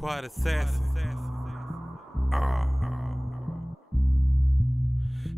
Quiet assassin. Ah, ah.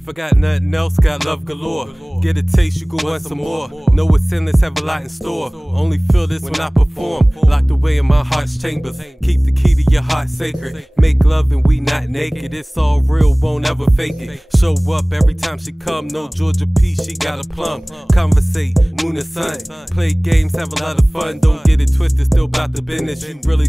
Forgot nothing else, got love galore. Get a taste, you go want some more. Know what's in this, have a lot in store. Only feel this when I perform. Locked away in my heart's chambers. Keep the key to your heart sacred. Make love and we not naked. It's all real, won't ever fake it. Show up every time she come. No Georgia Peach, she got a plum. Conversate, moon and sun. Play games, have a lot of fun. Don't get it twisted, still about the business. You really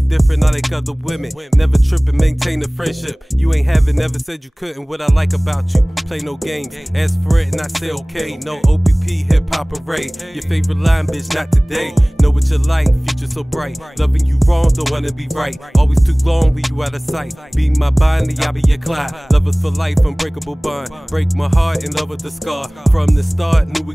different, not like other women. Never tripping, maintain a friendship. You ain't having, never said you couldn't. What I like about you, play no games. Ask for it and I say okay. No OPP, hip hop array. Your favorite line, bitch, not today. Know what you like, future so bright. Loving you wrong, don't wanna be right. Always too long, we you out of sight. Be my body, I be your Clyde. Lovers for life, unbreakable bond. Break my heart in love with the scar. From the start, knew we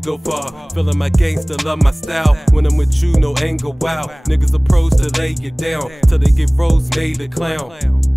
go far. Feeling my gangster, love my style. When I'm with you, no anger, wow. Niggas approach to lay you down. Till they get rose made a clown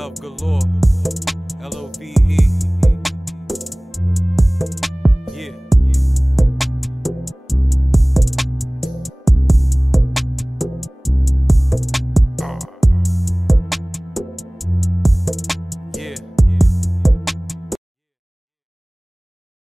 love galore. L O V E.